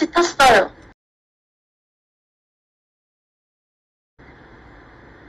같이 탔어요.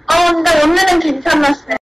어, 근데 오늘은 괜찮았어요.